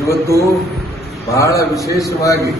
ಇವತ್ತು ಬಹಳ ವಿಶೇಷವಾಗಿ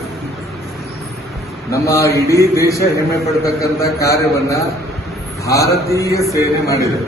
ನಮ್ಮ ಇಡೀ ದೇಶ ಹೆಮ್ಮೆ ಪಡತಕ್ಕಂಥ ಕಾರ್ಯವನ್ನ ಭಾರತೀಯ ಸೇನೆ ಮಾಡಿದೆ.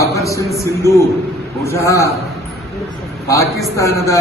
ಆಪರೇಷನ್ ಸಿಂಧು ಬಹುಶಃ ಪಾಕಿಸ್ತಾನದ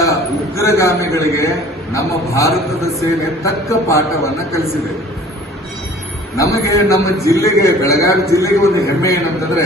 ಉಗ್ರಗಾಮಿಗಳಿಗೆ ನಮ್ಮ ಭಾರತದ ಸೇನೆ ತಕ್ಕ ಪಾಠವನ್ನ ಕಲಿಸಿದೆ. ನಮಗೆ ನಮ್ಮ ಜಿಲ್ಲೆಗೆ, ಬೆಳಗಾವಿ ಜಿಲ್ಲೆಗೆ ಒಂದು ಹೆಮ್ಮೆ ಏನಂತಂದ್ರೆ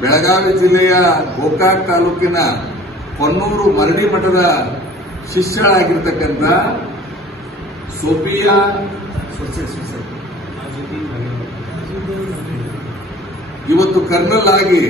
ಬೆಳಗಾವಿ ಜಿಲ್ಲೆಯ ಗೋಕಾಕ್ ತಾಲೂಕಿನ ಕೊನ್ನೂರು ಮರಡಿ ಮಠದ ಶಿಷ್ಯಳಾಗಿರ್ತಕ್ಕಂಥ ಸೋಫಿಯಾ ಇವತ್ತು ಕರ್ನಲ್ ಆಗಿ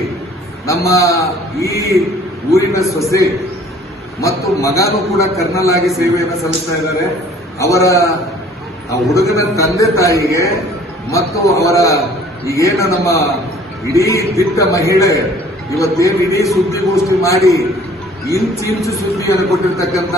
ನಮ್ಮ ಈ ಊರಿನ ಸೊಸೆ ಮತ್ತು ಮಗನೂ ಕೂಡ ಕರ್ನಲ್ ಆಗಿ ಸೇವೆಯನ್ನು ಸಲ್ಲಿಸ್ತಾ ಇದ್ದಾರೆ. ಅವರ ಆ ಹುಡುಗನ ತಂದೆ ತಾಯಿಗೆ ಮತ್ತು ಅವರ ಈಗೇನ ನಮ್ಮ ಇಡೀ ದಿಟ್ಟ ಮಹಿಳೆ ಇವತ್ತೇನು ಇಡೀ ಸುದ್ದಿಗೋಷ್ಠಿ ಮಾಡಿ ಇಂಚಿಂಚು ಸುದ್ದಿಯನ್ನು ಕೊಟ್ಟಿರ್ತಕ್ಕಂಥ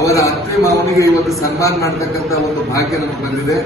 ಅವರ ಅತ್ತೆ ಮಾವನಿಗೆ ಇವತ್ತು ಸನ್ಮಾನ ಮಾಡತಕ್ಕಂಥ ಒಂದು ಭಾಗ್ಯ ನಮಗೆ ಬಂದಿದೆ.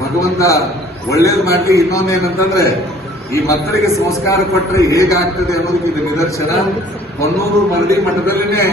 ಭಗವಂತ ಒಳ್ಳೇದು ಮಾಡಲಿ. ಇನ್ನೊಂದೇನಂತಂದ್ರೆ ಈ ಮಕ್ಕಳಿಗೆ ಸಂಸ್ಕಾರ ಕೊಟ್ಟರೆ ಹೇಗಾಗ್ತದೆ ಅನ್ನೋದಕ್ಕೆ ಇದು ನಿದರ್ಶನ. ಹೊನ್ನೂರು ಮರಡಿ ಮಠದಲ್ಲಿನೇ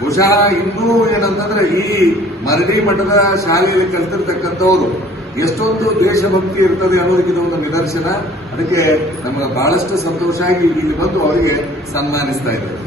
ಬಹುಶಃ ಇನ್ನೂ ಏನಂತಂದ್ರೆ ಈ ಮರಡಿ ಮಠದ ಶಾಲೆಯಲ್ಲಿ ಕಲಿತಿರ್ತಕ್ಕಂಥವ್ರು ಎಷ್ಟೊಂದು ದೇಶಭಕ್ತಿ ಇರ್ತದೆ ಅನ್ನೋದಕ್ಕೆ ಒಂದು ನಿದರ್ಶನ. ಅದಕ್ಕೆ ನಮಗೆ ಬಹಳಷ್ಟು ಸಂತೋಷ ಆಗಿ ಇಲ್ಲಿ ಬಂದು ಅವರಿಗೆ ಸನ್ಮಾನಿಸ್ತಾ ಇದ್ದಾರೆ.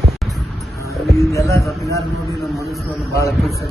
ಇದೆಲ್ಲ ರತ್ನಗಾರ ನೋಡಿ ನಮ್ಮ ಮನಸ್ಸು ಭಾಳ ಖುಷಿ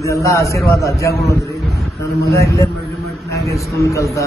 ಇದೆಲ್ಲ ಆಶೀರ್ವಾದ ಅಜ್ಜಗಳು ಅದ್ರಿ ನನ್ನ ಮಗ ಇಲ್ಲೇ ಮೆಜರ್ಮೆಂಟ್ನಾಗ ಸ್ಕೂಲ್ ಕಲ್ತ.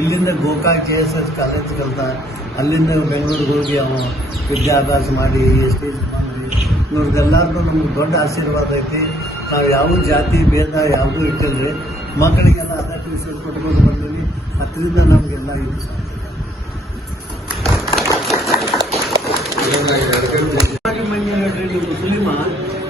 ಇಲ್ಲಿಂದ ಗೋಕಾ ಕೆ ಎಸ್ ಎಸ್ ಕಾಲೇಜ್ ಕಲ್ತ. ಅಲ್ಲಿಂದ ಬೆಂಗಳೂರಿಗೆ ಹೋಗಿ ಅವ ವಿದ್ಯಾಭ್ಯಾಸ ಮಾಡಿ ಸ್ಟೇಜ್ ಮಾಡಿ ಇವ್ರದ್ದೆಲ್ಲರದ್ದು ನಮ್ಗೆ ದೊಡ್ಡ ಆಶೀರ್ವಾದ ಐತಿ. ನಾವು ಯಾವ ಜಾತಿ, ಭೇದ ಯಾವುದೂ ಇಟ್ಟಿಲ್ರಿ. ಮಕ್ಕಳಿಗೆಲ್ಲ ಟ್ಯೂಷನ್ ಕೊಟ್ಕೊಂಡು ಬಂದೀವಿ ಅದರಿಂದ ನಮಗೆಲ್ಲ ಇದು ಸಾಧ್ಯ.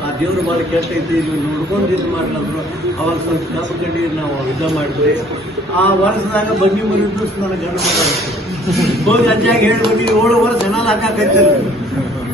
ಆ ದೇವ್ರ ಭಾಳ ಕೆಟ್ಟ ಐತಿ ನೋಡ್ಕೊಂಡು ಇದು ಮಾಡ್ಲಂದ್ರು, ಅವಾಗ ಸ್ವಲ್ಪ ಕಬ್ಬು ಕಡ್ಡಿ ನಾವು ಯುದ್ಧ ಮಾಡಿದ್ವಿ. ಆ ವರ್ಷದಾಗ ಬನ್ನಿ ಮರಿದ್ದು ನನ್ನ ಗಂಡ. ಹೋಗಿ ಅಜ್ಜಾಗಿ ಹೇಳಿ ಬನ್ನಿ ಏಳು ವರ್ಷ ಜನ ಹಾಕಾಕೈತಿಲ್ಲ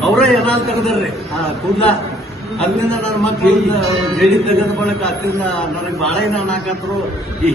ಅವರೇ ಎಲ್ಲ ತೆಗೆದ್ರಿ ಆ ಕೂದ್ಲ ಅಲ್ಲಿಂದ ನನ್ನ ಮಕ್ಕಳು ಬೇಡಿ ತೆಗೆದ ಬಳಿಕ ಅತ್ತಿಂದ ನನಗೆ ಭಾಳ ಏನ ಹಾಕತ್ರು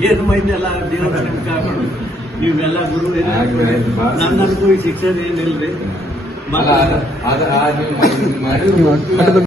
ಏನು ಮೈಂಡ್ ಎಲ್ಲ ದೇವ್ರ ಕಾಕೊಂಡು ನೀವೆಲ್ಲ ಗುರು ನನ್ನ ಅನುಭವ ಶಿಕ್ಷಣ ಏನಿಲ್ರಿ